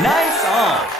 Nice on!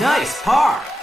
Nice par!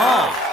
Oh.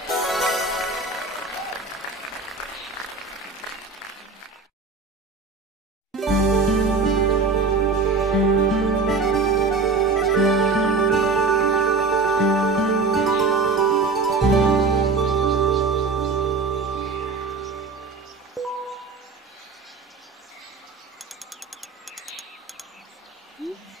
Mm-hmm.